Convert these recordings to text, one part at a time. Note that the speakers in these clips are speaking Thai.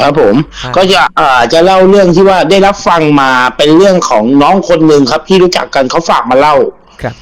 ครับผมครับ ก็จะอ่าจะเล่าเรื่องที่ว่าได้รับฟังมาเป็นเรื่องของน้องคนหนึ่งครับ ที่รู้จักกันเขาฝากมาเล่า ครับ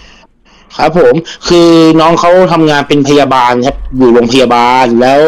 ครับผม คือน้องเขาทำงานเป็นพยาบาลครับ อยู่โรงพยาบาลแล้ว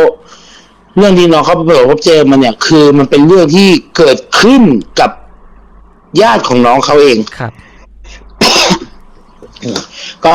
เรื่องที่น้องเขาไปประสบพบเจอมันเนี่ย คือมันเป็นเรื่องที่เกิดขึ้นกับญาติของน้องเขาเอง ครับ ก็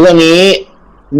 เรื่องนี้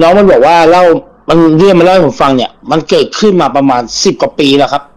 น้องมันบอกว่าเล่ามันเรื่องมาเล่าให้ผมฟังเนี่ย มันเกิดขึ้นมาประมาณสิบกว่าปีแล้วครับครับ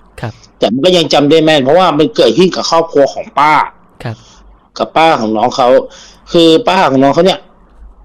แต่มันก็ยังจำได้แม่นเพราะว่ามันเกิดขึ้นกับครอบครัวของป้าครับ กับป้าของน้องเขา คือป้าของน้องเขาเนี่ย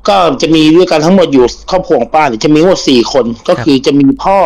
ก็จะมีด้วยกันทั้งหมดอยู่ครอบครัวของป้าเนี่ยจะมีทั้งหมดสี่คนก็คือจะมีพ่อ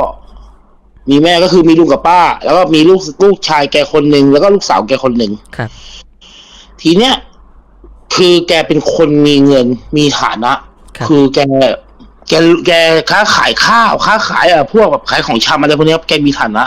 มีแม่ก็คือมีลุงกับป้า แล้วก็มีลูกลูกชายแกคนหนึ่งแล้วก็ลูกสาวแกคนหนึ่งครับ ทีเนี้ยคือแกเป็นคนมีเงินมีฐานะครับคือแก แกแกค้าขายข้าวค้าขายอะพวกแบบขายของชำอะไรพวกเนี้ยแกมีฐานะ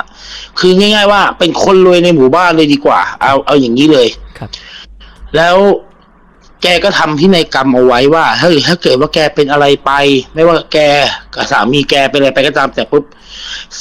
คือง่าย ๆ ว่าเป็นคนรวยในหมู่บ้านเลยดีกว่า เอาเอาอย่างนี้เลยครับ แล้วแกก็ทำพินัยกรรมเอาไว้ว่าเฮ้ยถ้าเกิดว่าแกเป็นอะไรไป ไม่ว่าแกกับสามีแกเป็นอะไรไปก็ตามแต่ปุ๊บ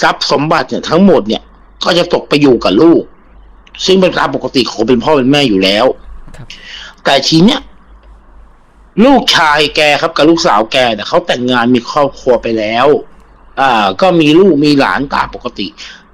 ทรัพย์สมบัติเนี่ยทั้งหมดเนี่ย ก็จะตกไปอยู่กับลูก ซึ่งเป็นตามปกติของคนเป็นพ่อเป็นแม่อยู่แล้วครับแต่ทีเนี้ย ลูกชายแกครับกับลูกสาวแกเนี่ยเขาแต่งงานมีครอบครัวไปแล้ว อ่า ก็มีลูกมีหลานตามปกติ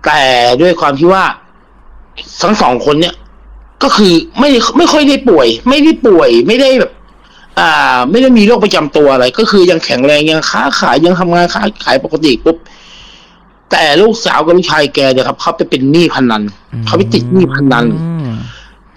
แต่ด้วยความที่ว่าทั้งสองคนเนี่ย ก็คือไม่ไม่ค่อยได้ป่วย ไม่ได้ป่วย ไม่ได้แบบ อ่า ไม่ได้มีโรคประจำตัวอะไร ก็คือยังแข็งแรงยังค้าขายยังทำงานค้าขายปกติปุ๊บแต่ลูกสาวกับลูกชายแกเนี่ยครับเขาไปเป็นหนี้พนันเขาไปติดหนี้พนันอืม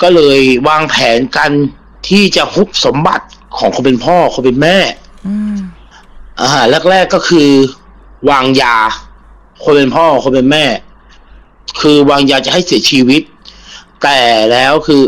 ก็เลยวางแผนกันที่จะฮุบสมบัติ ของคนเป็นพ่อคนเป็นแม่อืมอ่าแรก ๆก็คือ วางยา คนเป็นพ่อคนเป็นแม่ คือวางยาจะให้เสียชีวิต แต่แล้วคือ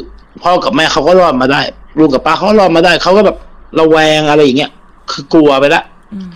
พ่อกับแม่เขาก็รอดมาได้ลุงกับป้าเขาก็รอดมาได้เขาก็แบบระแวงอะไรอย่างเงี้ยคือกลัวไปละอืม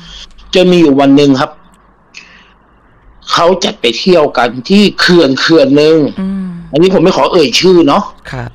จนมีอยู่วันหนึ่งครับเขาจัดไปเที่ยวกันที่เขื่อนเขื่อนหนึ่งอืมอันนี้ผมไม่ขอเอ่ยชื่อเนาะครับ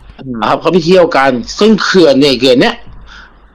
ครับเขาไปเที่ยวกัน ซึ่งเขื่อนเนี่ยเขื่อนเนี้ย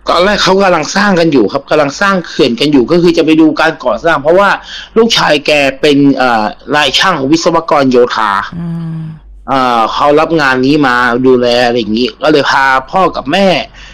ตอนแรกเขากำลังสร้างกันอยู่ครับกำลังสร้างเขื่อนกันอยู่ก็คือจะไปดูการก่อสร้าง เพราะว่าลูกชายแกเป็นเอ่อนายช่างวิศวกรโยธาอืมเอ่อเขารับงานนี้มาดูแลอะไรอย่างนี้ ก็เลยพาพ่อกับแม่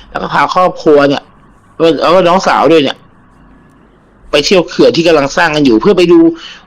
แล้วก็พาครอบครัวเนี่ยแล้วก็น้องสาวด้วยเนี่ย ไปเที่ยวเขื่อนที่กำลังสร้างกันอยู่ เพื่อไปดู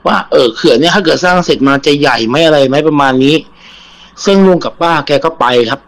ว่าเออเขื่อนเนี่ยถ้าเกิดสร้างเสร็จมาจะใหญ่ไหมอะไรไหมประมาณนี้ ซึ่งลุงกับป้าแกก็ไปครับ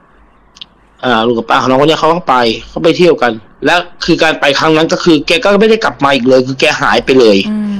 อ่าลุงกับป้าของน้องคนเนี้ยเขาก็ไปเขาไปเที่ยวกัน แล้วคือการไปครั้งนั้นก็คือ แกก็ไม่ได้กลับมาอีกเลย คือแกหายไปเลย อืม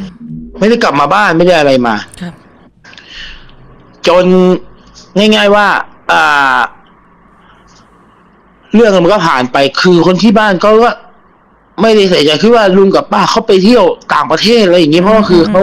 ไม่ได้กลับมาบ้านไม่ได้อะไรมา ครับ จนง่าย ๆว่า อ่า เรื่องมันก็ผ่านไป คือคนที่บ้านก็ว่าไม่ได้ใส่ใจคือว่าลุงกับป้าเขาไปเที่ยวต่างประเทศอะไรอย่างเงี้ยเพราะว่าคือเขา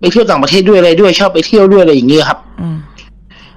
ไปเที่ยวต่างประเทศด้วยอะไรด้วยชอบไปเที่ยวด้วยอะไรอย่างเงี้ยครับ อืม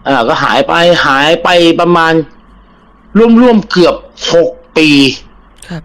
อ่า ก็หายไปหายไปประมาณ ร่วมๆเกือบหกปี ครับ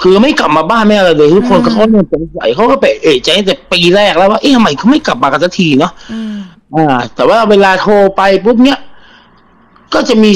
คือไม่กลับมาบ้านไม่อะไรเลยทุกคนอืมก็เขาเนี่ยสงสัยเขาก็ไปเอะใจตั้งแต่ปีแรกแล้วว่าเอ๊ะทำไมเขาไม่กลับมากันสักทีเนาะอืมอ่า แต่ว่าเวลาโทรไปปุ๊บเนี้ยก็จะมี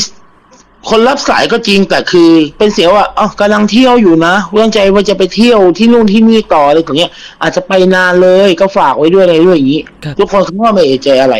คนรับสายก็จริงแต่คือเป็นเสียงว่าอ๋อกำลังเที่ยวอยู่นะเรื่องใจว่าจะไปเที่ยวที่นู่นที่นี่ต่ออะไรอย่างเงี้ย อาจจะไปนานเลยก็ฝากไว้ด้วยอะไรด้วยอย่างนี้ ครับ ทุกคนเขาก็ไม่เอะใจอะไร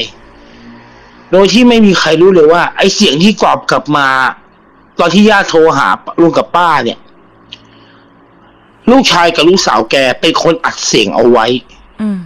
โดยที่ไม่มีใครรู้เลยว่า ไอ้เสียงที่กรอบกลับมา ตอนที่ญาติโทรหาลุงกับป้าเนี่ย ลูกชายกับลูกสาวแกเป็นคนอัดเสียงเอาไว้ อืม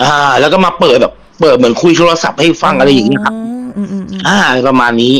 อ่า แล้วก็มาเปิดแบบ เปิดเหมือนคุยโทรศัพท์ให้ฟังอะไรอย่างเงี้ยครับ อืมอืมอืมอ่าประมาณนี้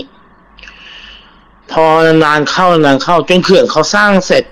พอนานเข้านานเข้าจนเขื่อนเขาสร้างเสร็จ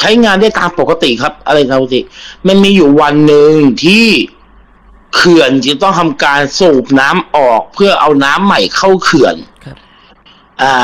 ใช้งานได้ตามปกติครับ อะไรตามปกติมันมีอยู่วันหนึ่งที่เขื่อนจะต้องทำการสูบน้ำออกเพื่อเอาน้ำใหม่เข้าเขื่อน ครับ อ่า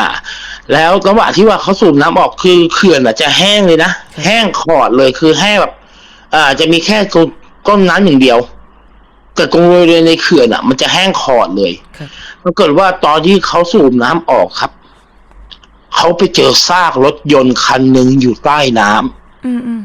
แล้วระหว่างที่ว่าเขาสูบน้ำออกคือเขื่อนอะจะแห้งเลยนะ แห้งขอดเลยคือแห้งแบบ อ่า จะมีแค่ต้นก้นน้ำอย่างเดียวแต่ตรงบริเวณในเขื่อนอะ มันจะแห้งขอดเลยครับปรากฏว่าตอนที่เขาสูบน้ำออกครับ เขาไปเจอซากรถยนต์คันหนึ่งอยู่ใต้น้ำอืมอืม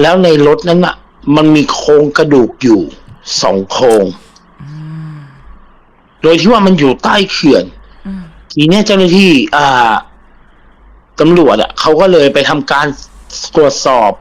แล้วในรถนั้นอะ มันมีโครงกระดูกอยู่สองโครงอืมโดยที่ว่ามันอยู่ใต้เขื่อนอืม ทีเนี้ยเจ้าหน้าที่ อ่าตำรวจอะเขาก็เลยไปทำการตรวจสอบ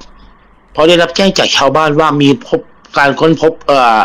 เพราะได้รับแจ้งจากชาวบ้านว่ามีพบการค้นพบ เอ่อ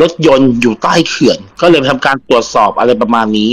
รถยนต์อยู่ใต้เขื่อน ก็เลยไปทำการตรวจสอบอะไรประมาณนี้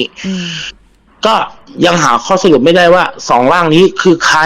ก็ยังหาข้อสรุปไม่ได้ว่าสองร่างนี้คือใคร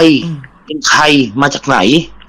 เป็นใครมาจากไหน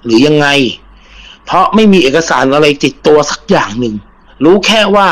หรือยังไง เพราะไม่มีเอกสารอะไรติดตัวสักอย่างหนึ่ง รู้แค่ว่า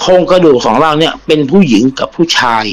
โครงกระดูกสองร่างเนี่ย เป็นผู้หญิงกับผู้ชาย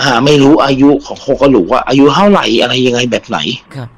อ่า ไม่รู้อายุของโครงกระดูกว่า อายุเท่าไหร่อะไรยังไงแบบไหนครับ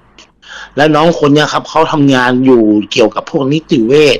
และน้องคนเนี้ยครับเขาทำงานอยู่เกี่ยวกับพวกนิติเวช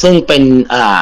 ซึ่งเป็นอ่า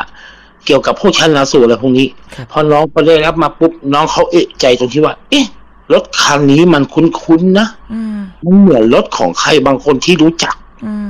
เกี่ยวกับพวกชันสูตรอะไรพวกนี้ครับ พอน้องพอได้รับมาปุ๊บน้องเขาเอะใจตรงที่ว่า เอ๊ะรถคันนี้มันคุ้นๆนะอืมมันเหมือนรถของใครบางคนที่รู้จัก อืม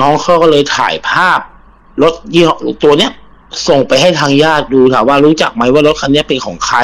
น้องเขาก็เลยถ่ายภาพรถยี่ห้อตัวเนี้ย ส่งไปให้ทางญาติดูถามว่ารู้จักไหมว่ารถคันนี้เป็นของใคร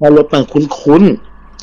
ว่ารถมันคุ้น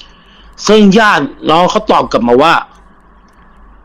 ๆซึ่งญาติน้องเขาตอบกลับมาว่า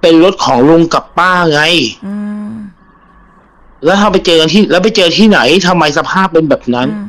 เป็นรถของลุงกับป้าไงอืมแล้วถ้าไปเจอกันที่ แล้วไปเจอที่ไหนทำไมสภาพเป็นแบบนั้นอืม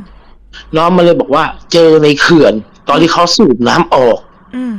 น้องมาเลยบอกว่า เจอในเขื่อน ตอนที่เขาสูบน้ำออกอืม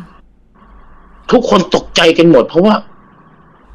ทุกคนตกใจกันหมด เพราะว่า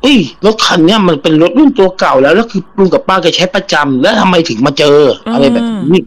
เอ้ยรถคันเนี้ยมันเป็นรถรุ่นตัวเก่าแล้วแล้วคือลุงกับป้าแกใช้ประจำแล้วทำไมถึงมาเจอ อะไรแบบนี้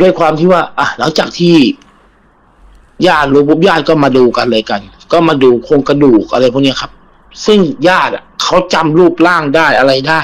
ด้วยความที่ว่า อะหลังจากที่ญาติรู้ปุ๊บญาติก็มาดูกันเลยกัน ก็มาดูโครงกระดูกอะไรพวกเนี้ยครับ ซึ่งญาติอะเขาจำรูปร่างได้อะไรได้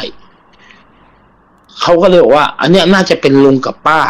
เขาก็เลยบอกว่า อันเนี้ยน่าจะเป็นลุงกับป้า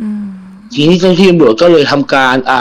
อืม ทีนี้เจ้าหน้าที่ตำรวจก็เลยทำการ อ่า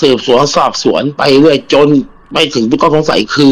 สืบสวนสอบสวนไปเรื่อยจน ไปถึงผู้ต้องสงสัยคือ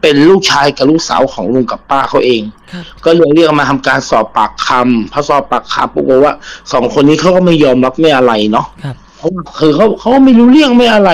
เป็นลูกชายกับลูกสาวของลุงกับป้าเขาเองครับก็เลยเรียกมาทำการสอบปากคำพอสอบปากคำปรากฏว่าสองคนนี้เขาก็ไม่ยอมรับไม่อะไรเนาะครับเพราะว่าคือเขาเขาไม่รู้เรื่องไม่อะไร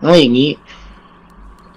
อะไรอย่างนี้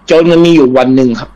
จนมันมีอยู่วันหนึ่งครับ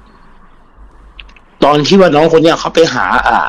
ตอนที่ว่าน้องคนเนี้ยเขาไปหา อ่า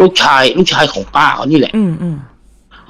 ลูกชาย ลูกชายของป้าเขานี่แหละอืมอืม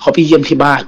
เขาไปเยี่ยมที่บ้าน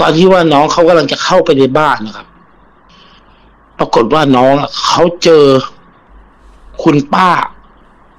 ตอนที่ว่าน้องเขากำลังจะเข้าไปในบ้านนะครับ ปรากฏว่าน้องอะเขาเจอคุณป้า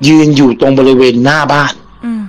ยืนอยู่ตรงบริเวณหน้าบ้านอืม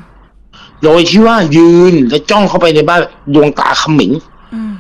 โดยที่ว่ายืนและจ้องเข้าไปในบ้านดวงตาเขมิงอืม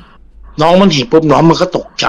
น้องมันเห็นปุ๊บน้องมันก็ตกใจ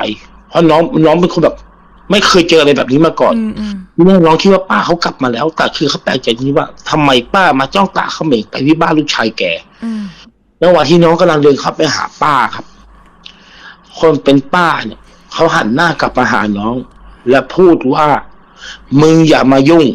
เพราะน้องน้องเป็นคนแบบ ไม่เคยเจออะไรแบบนี้มาก่อนอืมอืมทีนี้น้องคิดว่าป้าเขากลับมาแล้ว แต่คือเขาแปลกใจตรงที่ว่าทำไมป้ามาจ้องตาเขมิงไปที่บ้านลูกชายแกอืมระหว่างที่น้องกำลังเดินเข้าไปหาป้าครับ คนเป็นป้าเนี่ย เขาหันหน้ากลับมาหาน้อง และพูดว่า มึงอย่ามายุ่ง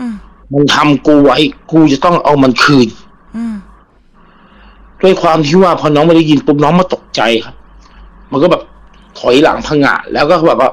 อืมมึงทำกูไว้ กูจะต้องเอามันคืนอืมด้วยความที่ว่าพอน้องไม่ได้ยินปุ๊บน้องมาตกใจครับ มันก็แบบถอยหลังพังงะแล้วก็แบบว่า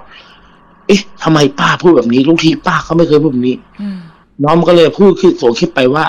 เอ๊ะทำไมป้าพูดแบบนี้ทุกทีป้าเขาไม่เคยพูดแบบนี้อืมน้องมันก็เลยพูดขึ้นสวนคิดไปว่า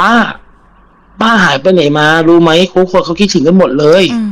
ป้า ป้าหายไปไหนมา รู้ไหมทุกคนเขาคิดถึงกันหมดเลยอืม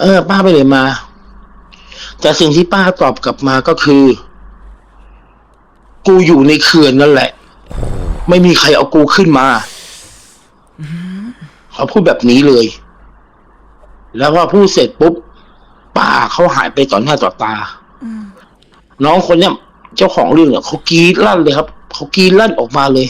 เออ ป้าไปไหนมา แต่สิ่งที่ป้าตอบกลับมาก็คือ กูอยู่ในเขื่อนนั่นแหละ ไม่มีใครเอากูขึ้นมาเขาพูดแบบนี้เลย แล้วพอพูดเสร็จปุ๊บป้าเขาหายไปต่อหน้าต่อตาอืมน้องคนเนี้ยเจ้าของเรื่องเนี่ยเขากรีดลั่นเลยครับเขากรีดลั่นออกมาเลย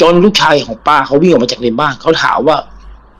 จนลูกชายของป้าเขาวิ่งออกมาจากในบ้านเขาถามว่า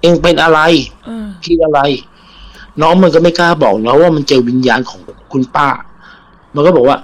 เองเป็นอะไรอืมคิดอะไร น้องมันก็ไม่กล้าบอกนะว่ามันเจอวิญญาณของคุณป้า มันก็บอกว่า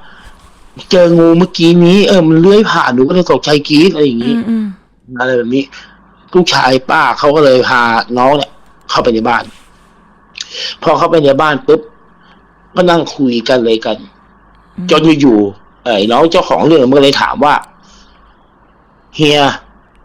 เจองูเมื่อกี้นี้ เออมันเลื้อยผ่านหนูก็เลยตกใจกรีดอะไรอย่างอืนี้มอืมอะไรแบบนี้ลูกชายป้าเขาก็เลยพาน้องเนี่ย เข้าไปในบ้าน พอเข้าไปในบ้านปุ๊บก็นั่งคุยกันเลยกัน จนอยู่ๆไอ้น้องเจ้าของเรื่องมันก็เลยถามว่า เฮีย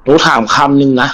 หนูถามคำหนึ่งนะ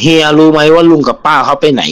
เฮียรู้ไหมว่าลุงกับป้าเขาไปไหน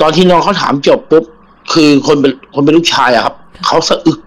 ตอนที่น้องเขาถามจบปุ๊บคือคนเป็นคนเป็นลูกชายอะครับเขาสะอึก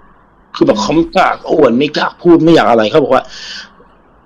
คือแบบเขาไม่กล้าอ้วนไม่กล้าพูดไม่อยากอะไรเขาบอกว่า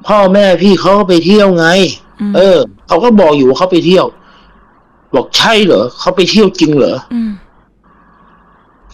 พ่อแม่พี่เขาก็ไปเที่ยวไงอืมเออเขาก็บอกอยู่ว่าเขาไปเที่ยว บอกใช่เหรอเขาไปเที่ยวจริงเหรออืม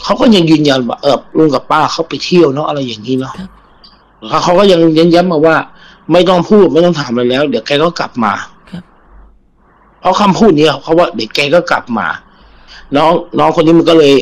เขาก็ยังยืนยันว่าเออลุงกับป้าเขาไปเที่ยวเนาะอะไรอย่างนี้เนาะแล้วเขาก็ยังเน้นย้ำมาว่า ไม่ต้องพูดไม่ต้องถามอะไรแล้ว เดี๋ยวแกก็กลับมาครับเพราะคำพูดนี้เขาว่าเดี๋ยวแกก็กลับมา น้องน้องคนนี้มันก็เลย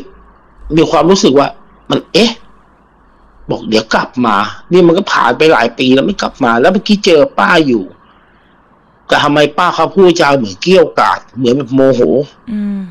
มีความรู้สึกว่า มันเอ๊ะ บอกเดี๋ยวกลับมา นี่มันก็ผ่านไปหลายปีแล้วไม่กลับมา แล้วเมื่อกี้เจอป้าอยู่ แต่ทำไมป้าเขาพูดจาเหมือนเกรี้ยวกราด เหมือนแบบโมโหอืม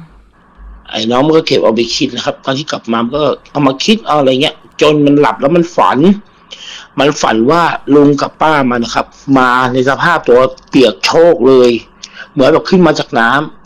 ไอ้น้องมันก็เก็บเอาไปคิดนะครับ ตอนที่กลับมามันก็เอามาคิดเอาอะไรเงี้ย จนมันหลับแล้วมันฝัน มันฝันว่าลุงกับป้ามันนะครับ มาในสภาพตัวเปียกโชกเลย เหมือนแบบขึ้นมาจากน้ำ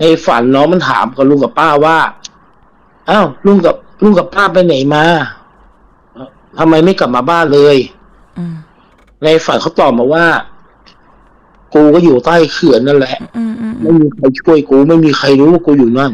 ในฝันน้องมันถามกับลุงกับป้าว่าอ้าวลุงกับลุงกับป้าไปไหนมาเอ่อทำไมไม่กลับมาบ้านเลยอืมในฝันเขาตอบมาว่า กูก็อยู่ใต้เขื่อนนั่นแหละอืมอืมอืไม่มมีใครช่วยกู ไม่มีใครรู้ว่ากูอยู่นั่น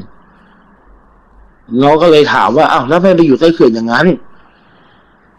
น้องก็เลยถามว่าอ้าวแล้วทำไมไปอยู่ใต้เขื่อนอย่างนั้น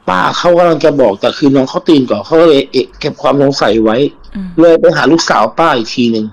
ป้าเขากำลังจะบอกแต่คือน้องเขาตีนก่อนเขาก็เลยเอะเก็บความสงสัยไว้อืมเลยไปหาลูกสาวป้าอีกทีหนึ่ง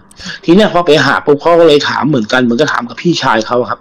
ทีเนี้ยพอไปหาปุ๊บเขาก็เลยถามเหมือนกันเหมือนก็ถามกับพี่ชายเขาครับ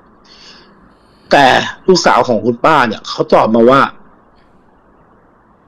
แต่ลูกสาวของคุณป้าเนี่ยเขาตอบมาว่า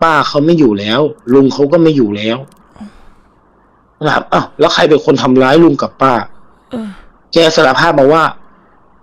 ป้าเขาไม่อยู่แล้ว ลุงเขาก็ไม่อยู่แล้วนะครับอ้าวแล้วใครเป็นคนทำร้ายลุงกับป้าเออแกสารภาพมาว่า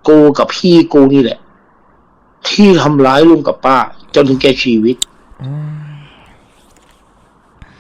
กูกับพี่กูนี่แหละ ที่ทำร้ายลุงกับป้า จนถึงแก่ชีวิตอืม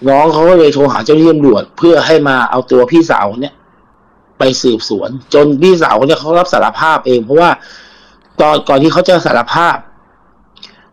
น้องเขาก็เลยโทรหาเจ้าหน้าที่ตำรวจเพื่อให้มาเอาตัวพี่สาวเนี่ยไปสืบสวน จนพี่สาวเนี่ยเขารับสารภาพเอง เพราะว่าตอนก่อนที่เขาจะสารภาพ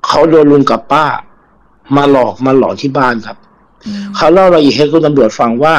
เขาโดนลุงกับป้า มาหลอกมาหลอนที่บ้านครับอืมเขาเล่ารายละเอียดให้คุณตำรวจฟังว่า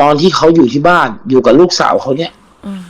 ตอนที่เขาอยู่ที่บ้านอยู่กับลูกสาวเขาเนี่ยอืม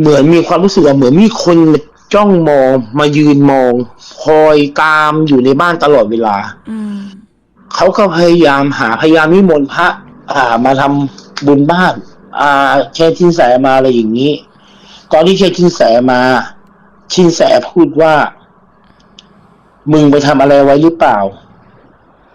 เหมือนมีความรู้สึกว่าเหมือนมีคนมา จ้องมองมายืนมองคอยตามอยู่ในบ้านตลอดเวลาอืมเขาก็พยายามหาพยายามนิมนต์พระ อ่า มาทำบุญบ้าน อ่าเชิญชินแสมาอะไรอย่างนี้ ตอนที่เชิญชินแสมา ชินแสพูดว่า มึงไปทำอะไรไว้หรือเปล่า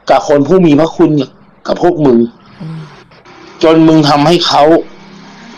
กับคนผู้มีพระคุณกับพวกมึงอืมจนมึงทำให้เขา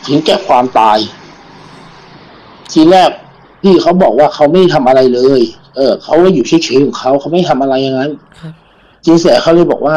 ถึงแก่ความตาย ทีแรก พี่เขาบอกว่าเขาไม่ได้ทำอะไรเลย เออเขาก็อยู่เฉยๆของเขาเขาไม่ทำอะไรอย่างนั้นครับจินแสเขาเลยบอกว่า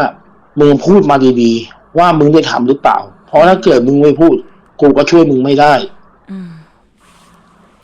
มึงพูดมาดีๆว่ามึงได้ทำหรือเปล่า เพราะถ้าเกิดมึงไม่พูด กูก็ช่วยมึงไม่ได้อืม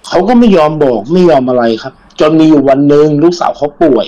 เขาก็ไม่ยอมบอกไม่ยอมอะไรครับ จนมีอยู่วันหนึ่งลูกสาวเขาป่วย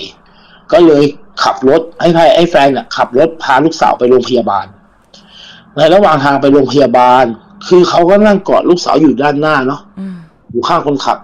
ก็เลยขับรถให้ให้ไอ้แฟนน่ะ ขับรถพาลูกสาวไปโรงพยาบาลในระหว่างทางไปโรงพยาบาล คือเขาก็นั่งกอดลูกสาวอยู่ด้านหน้าเนาะ อยู่ข้างคนขับ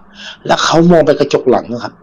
แล้วเขามองไปกระจกหลังนะครับ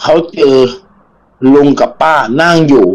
เขาเจอลุงกับป้านั่งอยู่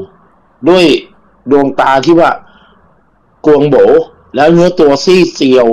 ด้วยดวงตาที่ว่ากวงโบ แล้วเนื้อตัวซีดเซียว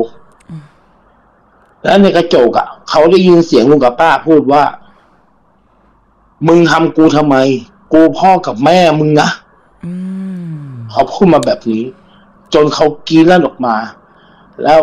แล้วในกระจกอะเขาได้ยินเสียงลุงกับป้าพูดว่า มึงทำกูทำไม กูพ่อกับแม่มึงนะเขาพูดมาแบบนี้ จนเขากรีดลั่นออกมา แล้ว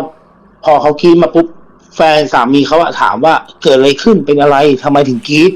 พอเขากรีดมาปุ๊บ แฟนสามีเขาอะถามว่าเกิดอะไรขึ้นเป็นอะไรทำไมถึงกรีด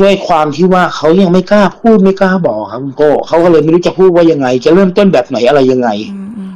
ด้วยความที่ว่าเขายังไม่กล้าพูดไม่กล้าบอกครับคุณโก้เขาก็เลยไม่รู้จะพูดว่ายังไง จะเริ่มต้นแบบไหนอะไรยังไงอืมอืม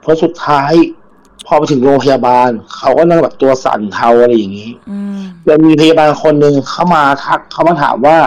เพราะสุดท้าย พอไปถึงโรงพยาบาล เขาก็นั่งแบบตัวสั่นเทาอะไรอย่างนี้อืมจะมีพยาบาลคนหนึ่งเข้ามาทักเขามาถามว่า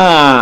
อ่า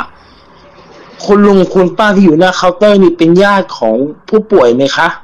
คุณลุงคุณป้าที่อยู่หน้าเคาน์เตอร์นี่เป็นญาติของผู้ป่วยไหมคะอืม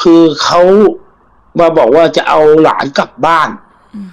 คือเขามาบอกว่าจะเอาหลานกลับบ้านอืม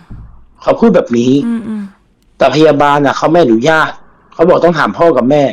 เขาพูดแบบนี้อืมอืมแต่พยาบาลน่ะเขาไม่อนุญาต เขาบอกต้องถามพ่อกับแม่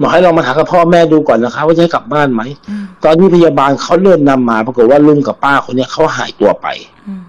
บอกให้ลองมาถามกับพ่อแม่ดูก่อนนะคะว่าจะให้กลับบ้านไหมอืมตอนที่พยาบาลเขาเริ่มนำมาปรากฏว่าลุงกับป้าคนเนี้ยเขาหายตัวไปอืม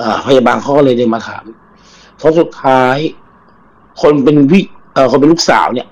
อ่าพยาบาลเขาก็เลยเดินมาถามเพราะสุดท้าย คนเป็นวิเอ่อคนเป็นลูกสาวเนี่ย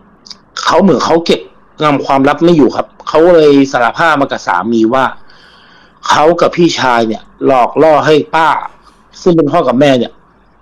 เขาเหมือนเขาเก็บงำความลับไม่อยู่ครับ เขาเลยสารภาพมากับสามีว่า เขากับพี่ชายเนี่ย หลอกล่อให้ป้า ซึ่งเป็นพ่อกับแม่เนี่ย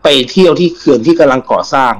ไปเที่ยวที่เขื่อนที่กำลังก่อสร้าง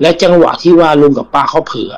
และจังหวะที่ว่าลุงกับป้าเขาเผื่อ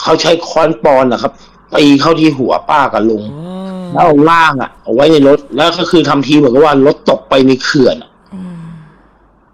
เขาใช้ค้อนปอนนะครับตีเข้าที่หัวป้ากับลุงโอ้แล้วเอาล่างอะเอาไว้ในรถ แล้วก็คือทำทีเหมือนกับว่ารถตกไปในเขื่อนอะอืม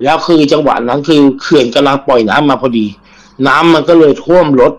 แล้วคือจังหวะนั้นคือเขื่อนกำลังปล่อยน้ำมาพอดี น้ำมันก็เลยท่วมรถ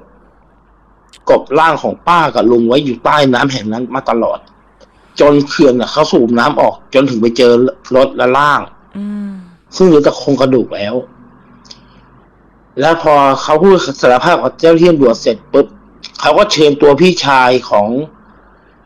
กบร่างของป้ากับลุงไว้อยู่ใต้น้ำแห่งนั้นมาตลอด จนเขื่อนน่ะเขาสูบน้ำออก จนถึงไปเจอรถและล่าง อืมซึ่งเหลือแต่โครงกระดูกแล้ว แล้วพอเขาพูดสารภาพกับเจ้าหน้าที่ตำรวจเสร็จปุ๊บเขาก็เชิญตัวพี่ชายของ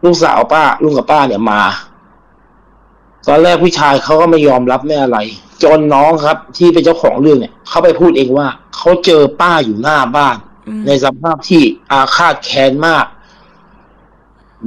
ลูกสาวป้าลุงกับป้าเนี่ยมา ตอนแรกพี่ชายเขาก็ไม่ยอมรับไม่อะไร จนน้องครับ ที่เป็นเจ้าของเรื่องเนี่ยเขาไปพูดเองว่าเขาเจอป้าอยู่หน้าบ้านอืมในสภาพที่อาฆาตแค้นมาก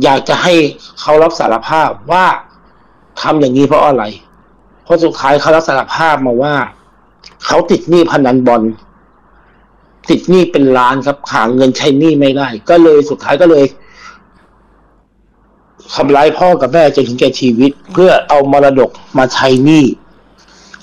อยากจะให้เขารับสารภาพว่าทำอย่างนี้เพราะอะไร เพราะสุดท้ายเขารับสารภาพมาว่า เขาติดหนี้พนันบอลติดหนี้เป็นล้านครับหาเงินใช้หนี้ไม่ได้ ก็เลยสุดท้ายก็เลยทำร้ายพ่อกับแม่จนถึงแก่ชีวิต เพื่อเอามรดกมาใช้หนี้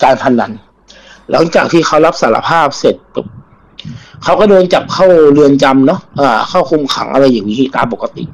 การพนัน หลังจากที่เขารับสารภาพเสร็จปุ๊บเขาก็โดนจับเข้าเรือนจำเนาะอ่า เข้าคุมขังอะไรอย่างนี้ตามปกติ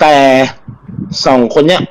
แต่สองคนเนี้ย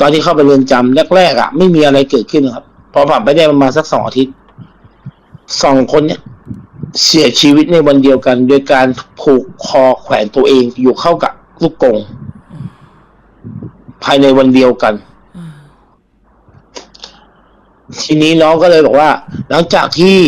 ตอนที่เข้าไปเรือนจำแรกๆอะ ไม่มีอะไรเกิดขึ้นครับ พอผ่านไปได้ประมาณสักสองอาทิตย์สองคนเนี้ยเสียชีวิตในวันเดียวกัน โดยการผูกคอแขวนตัวเองอยู่เข้ากับลูกกง ภายในวันเดียวกัน ทีนี้น้องก็เลยบอกว่า หลังจากที่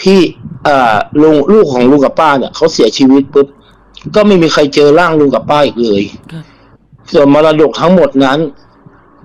พี่ เอ่อลุงลูกของลุงกับป้าเนี่ยเขาเสียชีวิตปุ๊บ ก็ไม่มีใครเจอร่างลุงกับป้าอีกเลยครับ ส่วนมรดกทั้งหมดนั้น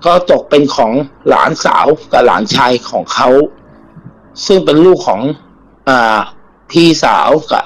ก็ตกเป็นของหลานสาวกับหลานชายของเขา ซึ่งเป็นลูกของอ่าพี่สาวกับ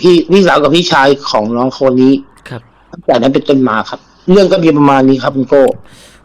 พี่พี่สาวกับพี่ชายของน้องคนนี้ครับ ตั้งแต่นั้นเป็นต้นมาครับ เรื่องก็มีประมาณนี้ครับคุณโก้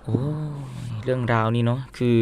โอ้ยเรื่องราวนี้เนาะคือ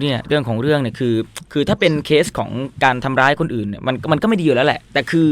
เนี่ยเรื่องของเรื่องเนี่ยคือ คือถ้าเป็นเคสของการทำร้ายคนอื่นเนี่ยมันมันก็ไม่ดีอยู่แล้วแหละ แต่คือ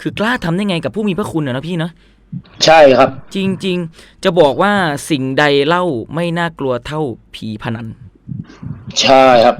คือกล้าทำได้ไงกับผู้มีพระคุณอะนะพี่เนาะใช่ครับ จริง ๆ จะบอกว่าสิ่งใดเล่าไม่น่ากลัวเท่าผีพนัน ใช่ครับ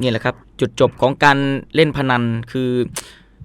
เนี่ยแหละครับ จุดจบของการเล่นพนันคือ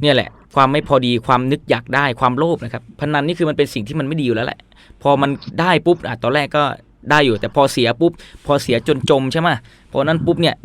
เนี่ยแหละ ความไม่พอดีความนึกอยากได้ความโลภนะครับ พนันนี่คือมันเป็นสิ่งที่มันไม่ดีอยู่แล้วแหละ พอมันได้ปุ๊บอะตอนแรกก็ได้อยู่ แต่พอเสียปุ๊บ พอเสียจนจมใช่ไหม พอนั้นปุ๊บเนี่ย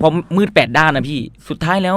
พอมืดแปดด้านนะพี่สุดท้ายแล้ว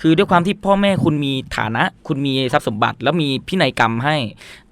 คือด้วยความที่พ่อแม่คุณมีฐานะ คุณมีทรัพย์สมบัติ แล้วมีพินัยกรรมให้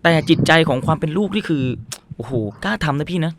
แต่จิตใจของความเป็นลูกนี่คือโอ้โหกล้าทำนะพี่นะ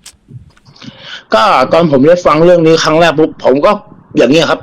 ก็ตอนผมได้ฟังเรื่องนี้ครั้งแรกปุ๊บผมก็อย่างนี้ยครับ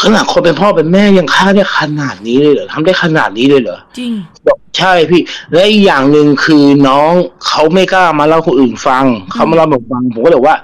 ขนาดคนเป็นพ่อเป็นแม่ยังฆ่าได้ขนาดนี้เลยเหรอทำได้ขนาดนี้เลยเหรอจริงบอกใช่พี่ และอีกอย่างหนึ่งคือน้องเขาไม่กล้ามาเล่าคนอื่นฟังเขามาเล่าผมฟังผมก็เลยว่า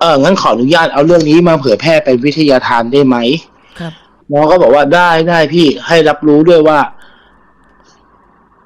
เอองั้นขออนุญาตเอาเรื่องนี้มาเผยแพร่เป็นวิทยาทานได้ไหมครับน้องก็บอกว่าได้ได้พี่ให้รับรู้ด้วยว่า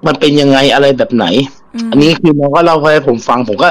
มันเป็นยังไงอะไรแบบไหนมอันนี้คือน้องก็เล่าให้ผมฟัง ผมก็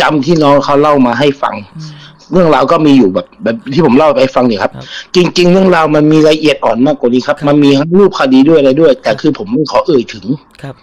จำที่น้องเขาเล่ามาให้ฟังอืม เรื่องราวก็มีอยู่แบบแบบที่ผมเล่าไปฟังเนี่ยครับครับ จริง ๆ เรื่องราวมันมีรายละเอียดอ่อนมากกว่านี้ครับครับมันมีทั้งรูปคดีด้วยอะไรด้วย แต่คือผมไม่ขอเอ่ยถึงครับ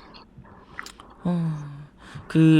อ๋อคือ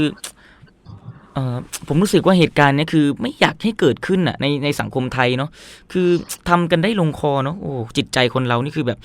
เอ่อผมรู้สึกว่าเหตุการณ์เนี้ยคือไม่อยากให้เกิดขึ้นอะในในสังคมไทยเนาะคือทำกันได้ลงคอเนาะโอ้จิตใจคนเรานี่คือแบบ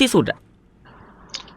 ที่สุดอะ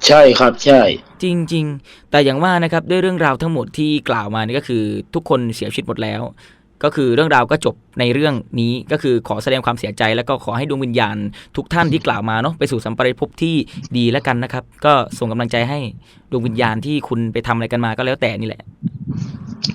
ใช่ครับใช่ จริง ๆ แต่อย่างว่านะครับด้วยเรื่องราวทั้งหมดที่กล่าวมานี่ก็คือทุกคนเสียชีวิตหมดแล้ว ก็คือเรื่องราวก็จบในเรื่องนี้ก็คือขอแสดงความเสียใจ แล้วก็ขอให้ดวงวิญญาณทุกท่านที่กล่าวมาเนาะไปสู่สัมปรายภพที่ดีแล้วกันนะครับ ก็ส่งกำลังใจให้ดวงวิญญาณที่คุณไปทำอะไรกันมาก็แล้วแต่นี่แหละ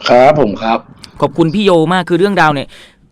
ครับผมครับ ขอบคุณพี่โยมากคือเรื่องราวเนี่ย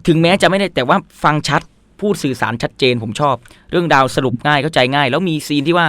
ถึงแม้จะไม่ได้แต่ว่าฟังชัดพูดสื่อสารชัดเจนผมชอบ เรื่องราวสรุปง่ายเข้าใจง่าย แล้วมีซีนที่ว่า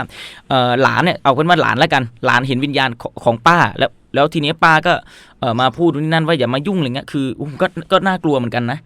เอ่อหลานเนี่ยเอาเป็นว่าหลานแล้วกัน หลานเห็นวิญญาณของของป้า แล้ว แล้วทีนี้ป้าก็เอ่อมาพูดนี่นั่นว่าอย่ามายุ่งอะไรเงี้ยคืออุ้มก็ก็น่ากลัวเหมือนกันนะ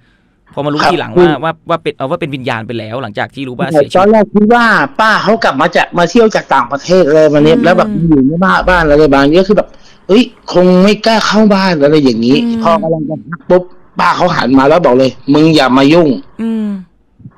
พอมารู้ครับทีหลังว่าว่าว่าเป็นเอาว่าเป็นวิญญาณไปแล้ว หลังจากที่รู้ว่าแต่เสียชีตอวินตแรกคิดว่า ป้าเขากลับมาจากมาเที่ยวจากต่างประเทศอะไรมาเนี่ยอืมแล้วแบบอยู่ในบ้านบ้านอะไรบางอย่างคือแบบเฮ้ย คงไม่กล้าเข้าบ้านอะไรอย่างนี้อืมพอกำลังจะพักปุ๊บป้าเขาหันมาแล้วบอกเลย มึงอย่ามายุ่ง อืม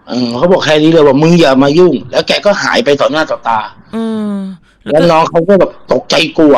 เออเขาบอกแค่นี้เลยว่ามึงอย่ามายุ่ง แล้วแกก็หายไปต่อหน้าต่อตาเออแล้วแล้วก็น้องเขาก็แบบตกใจกลัว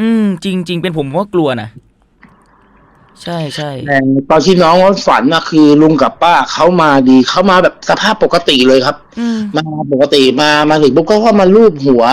อืม จริงจริงๆเป็นผมผมก็กลัวนะใช่ใช่แต่ตอนที่น้องเขาฝันนะคือลุงกับป้าเขามาดีเขามาแบบสภาพปกติเลยครับ อืมมาปกติมามาถึงปุ๊บก็ก็มาลูบหัว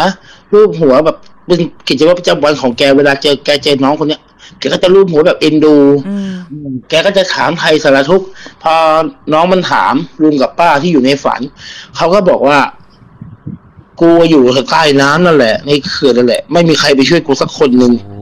ลูบหัวแบบเป็นกิจวัตรประจำวันของแกเวลาเจอแกเจอน้องคนเนี้ยแกก็จะลูบหัวแบบเอ็นดู อืมแกก็จะถามไทยสารทุกข์พอน้องมันถามลุงกับป้าที่อยู่ในฝัน เขาก็บอกว่า กูอยู่ใต้น้ำนั่นแหละในเขื่อนนั่นแหละ ไม่มีใครไปช่วยกูสักคนหนึ่งโอ้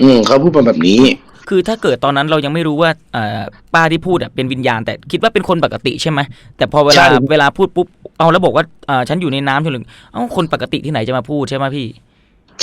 อืมเขาพูดมาแบบนี้ คือถ้าเกิดตอนนั้นเรายังไม่รู้ว่าเอ่อป้าที่พูดอะเป็นวิญญาณ แต่คิดว่าเป็นคนปกติใช่ไหมแต่พอเวใช่ลาเวลาพูดปุ๊บเอาแล้วบอกว่าเอ่อฉันอยู่ในน้ำฉันเลยเอ้าคนปกติที่ไหนจะมาพูดใช่ไหมพี่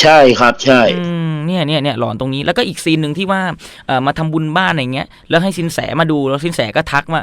ใช่ครับ ใช่ อืมเนี่ยเนี่ยเนี่ยหลอนตรงนี้แล้วก็อีกซีนหนึ่งที่ว่าเอ่อมาทำบุญบ้านอะไรเงี้ย แล้วให้สินแสมาดูแล้วสินแสก็ทักว่า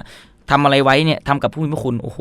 ทำอะไรไว้เนี่ยทำกับผู้มีพระคุณโอ้โห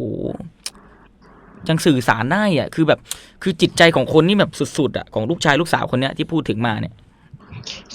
จังสื่อสารได้อะ คือแบบ คือจิตใจของคนนี่แบบสุดๆอะของลูกชายลูกสาวคนเนี้ยที่พูดถึงมาเนี่ย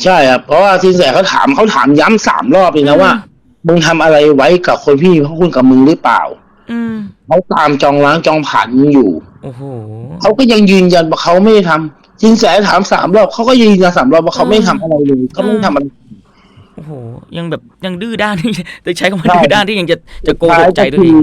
ใช่ครับเพราะว่าสินแสเขาถามเขาถามย้ำสามรอบเลยนะว่ามึงทำอะไรไว้กับคนพี่มีพระคุณกับมึงหรือเปล่า อืมเขาตามจองล้างจองผ่านอยู่โอ้โหเขาก็ยังยืนยันว่าเขาไม่ได้ทำจินแสถามสามรอบเขาก็ยืนยันสามรอบว่าเขาไม่ได้ทำอะไรเลยเขาไม่ได้ทำอะไรโอ้โห ยังแบบยังดื้อด้านที่จะใช้คำว่าใช่ดื้อด้านที่ยังจะจะโกหกใจตัวคืเอง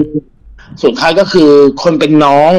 สุดท้ายก็คือคนเป็นน้อง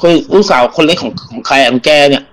คนลูกสาวคนเล็กของของใครของแกเนี่ย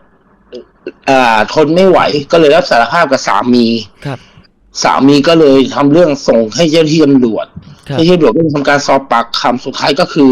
อ่า ทนไม่ไหวก็เลยรับสารภาพกับสามีครับ สามีก็เลยทำเรื่องส่งให้เจ้าหน้าที่ตำรวจครับให้เจ้าหน้าที่ตำรวจก็ทำการสอบปากคำสุดท้ายก็คือ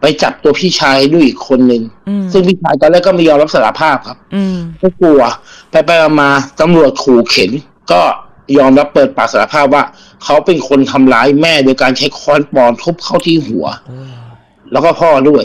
ไปจับตัวพี่ชายด้วยอีกคนหนึ่งอืมซึ่งพี่ชายตอนแรกก็ไม่ยอมรับสารภาพครับอืมก็กลัว ไปไปๆมาๆตำรวจขู่เข็นก็ ยอมรับเปิดปากสารภาพว่า เขาเป็นคนทำร้ายแม่โดยการใช้ค้อนปอนทุบเข้าที่หัวโอ้แล้วก็พ่อด้วย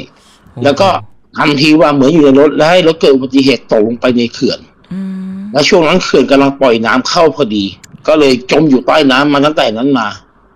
แล้วก็ทำทีว่าเหมือนอยู่ในรถแล้วให้รถเกิดอุบัติเหตุตกลงไปในเขื่อนอืมและช่วงนั้นเขื่อนกำลังปล่อยน้ำเข้าพอดี ก็เลยจมอยู่ใต้น้ำมาตั้งแต่นั้นมา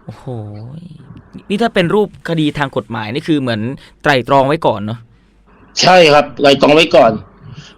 โอ้โหนี่ถ้าเป็นรูปคดีทางกฎหมายนี่คือเหมือนไตร่ตรองไว้ก่อนเนาะใช่ครับไกลตองไว้ก่อน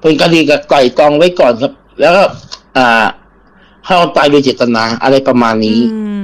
เป็นคดีกับไกลตองไว้ก่อนครับ แล้วก็อ่า ให้เอาตายโดยเจตนาอะไรประมาณนี้อืม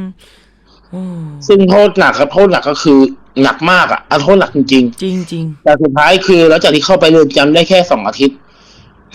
โอ้ซึ่งโทษหนักครับโทษหนักก็คือหนักมากอะอันโทษหนักจริงจริงจริงๆแต่สุดท้ายคือหลังจากที่เข้าไปเรือนจำได้แค่สองอาทิตย์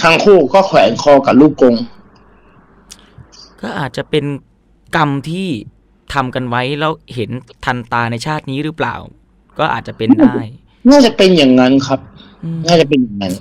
ทั้งคู่ก็แขวนคอกับลูกกงๆก็อาจจะเป็นกรรมที่ทำกันไว้แล้วเห็นทันตาในชาตินี้หรือเปล่า ก็อาจจะเป็นได้ น่าจะเป็นอย่างนั้นครับอืมน่าจะเป็นอย่างนั้น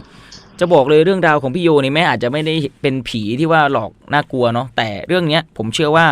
จะบอกเลยเรื่องราวของพี่โยนี่แม่อาจจะไม่ได้เป็นผีที่ว่าหลอกน่ากลัวเนาะแต่เรื่องเนี้ยผมเชื่อว่า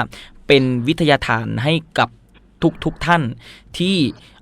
เป็นวิทยาทานให้กับทุกทุกท่านที่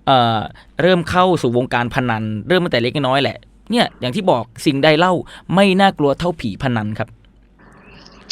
เอ่อเริ่มเข้าสู่วงการพนัน เริ่มตั้งแต่เล็กน้อยแหละเนี่ยอย่างที่บอกสิ่งใดเล่าไม่น่ากลัวเท่าผีพนันครับ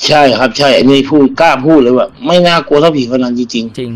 ใช่ครับใช่อันนี้พูดกล้าพูดเลยว่า ไม่น่ากลัวเท่าผีพนันจริงจริง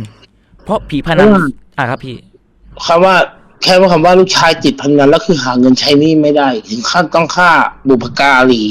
เพราะผีพนันอืมอะครับพี่ๆคำว่า แค่ว่าคำว่าลูกชายติดพนันแล้วคือหาเงินใช้หนี้ไม่ได้ ถึงขั้นต้องฆ่าบุพการี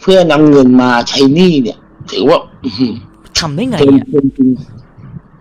เพื่อนำเงินมาใช้หนี้เนี่ย ถือว่าอื้อหือทำได้ไงเกินอะคนจริง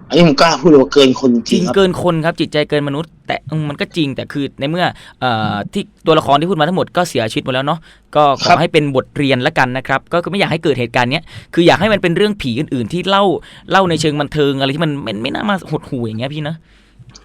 อันนี้ผมกล้าพูดเลยว่าเกินคนจจริริงงครับ เกินคนครับจิตใจเกินมนุษย์ แต่อืมมันก็จริงแต่คือในเมื่อเอ่อที่ตัวละครที่พูดมาทั้งหมดก็เสียชีวิตหมดแล้วเนาะก็ขครัอบ ให้เป็นบทเรียนละกันนะครับ ก็คือไม่อยากให้เกิดเหตุการณ์เนี้ยคืออยากให้มันเป็นเรื่องผีอื่นๆ ที่เล่าเล่าในเชิงบันเทิงอะไรที่มันไม่ไม่น่ามาหดหู่อย่างเงี้ยพี่นะ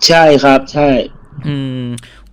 ใช่ครับ ใช่ อืม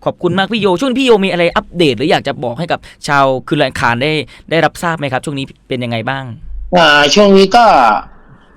ขอบคุณมากพี่โย ช่วงนี้พี่โยมีอะไรอัปเดต หรืออยากจะบอกให้กับชาวคืนแรงคารได้ได้รับทราบไหมครับ ช่วงนี้เป็นยังไงบ้างอ่าช่วงนี้ก็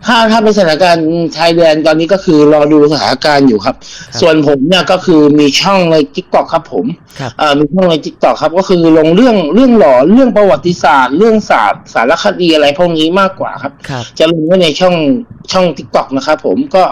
ถ้าถ้าเป็นสถานการณ์ชายแดนตอนนี้ก็คือรอดูสถานการณ์อยู่ครับครับส่วนผมเนี่ยก็คือมีช่องในทิกตอกครับผมครับอ่ามีช่องในทิกตอกครับ ก็คือลงเรื่องเรื่องหลอนเรื่องประวัติศาสตร์ เรื่องศาสตร์สารคดีอะไรพวกนี้มากกว่าครับครับจะลงไว้ในช่องช่องทิกตอกนะครับ ผมก็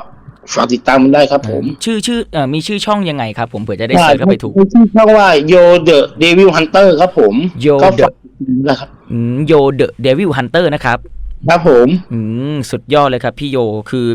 ฝากติดตามมันได้ครับผม ชื่อชื่อเอ่อมีชื่อช่องยังไงครับ ผมเผื่อจะได้เสิร์ชเข้าไปถูกชื่อช่องว่า Yo the Devil Hunter ครับผม Yo ก็ the ฝากติดตามนะครับโยเดอะเดวิลฮันเตอร์นะครับ ครับผม อืมสุดยอดเลยครับพี่โยคือ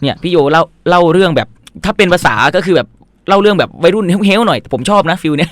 เนี่ยพี่โยเล่าเล่าเรื่องแบบ ถ้าเป็นภาษาก็คือแบบเล่าเรื่องแบบวัยรุ่นเฮลๆหน่อยผมชอบนะฟิลเนี้ย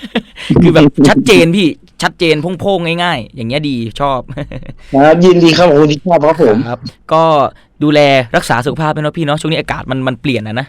คือแบบชัดเจนพี่ชัดเจนโพ่งๆง่ายๆ อย่างเงี้ยดีชอบ ครับยินดีครับผมที่ชอบครับผม ครับก็ ดูแลรักษาสุขภาพด้วยเนาะพี่เนาะช่วงนี้อากาศมันมันเปลี่ยนนะนะ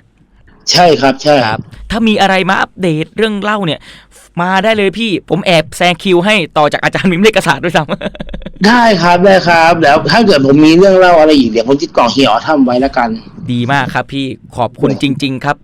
ใช่ครับใช่ครับ ถ้ามีอะไรมาอัปเดตเรื่องเล่าเนี่ย มาได้เลยพี่ผมแอบแซงคิวให้ต่อจากอาจารย์มิมเลขศาสตร์ด้วยซ้ำได้ครับได้ครับ แล้วถ้าเกิดผมมีเรื่องเล่าอะไรอีกเดี๋ยวผมติดกล่องเฮียอ๋อทำไว้แล้วกัน ดีมากครับพี่ขอบคุณจริง ๆ ครับ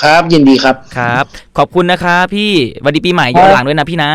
ครับยินดีครับครับ ขอบคุณนะครับพี่สวัสดีปีใหม่ย้อนหลังด้วยนะพี่นะ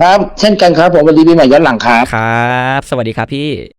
ครับเช่นกันครับผมวันดีปีใหม่ย้อนหลังครับครับ สวัสดีครับพี่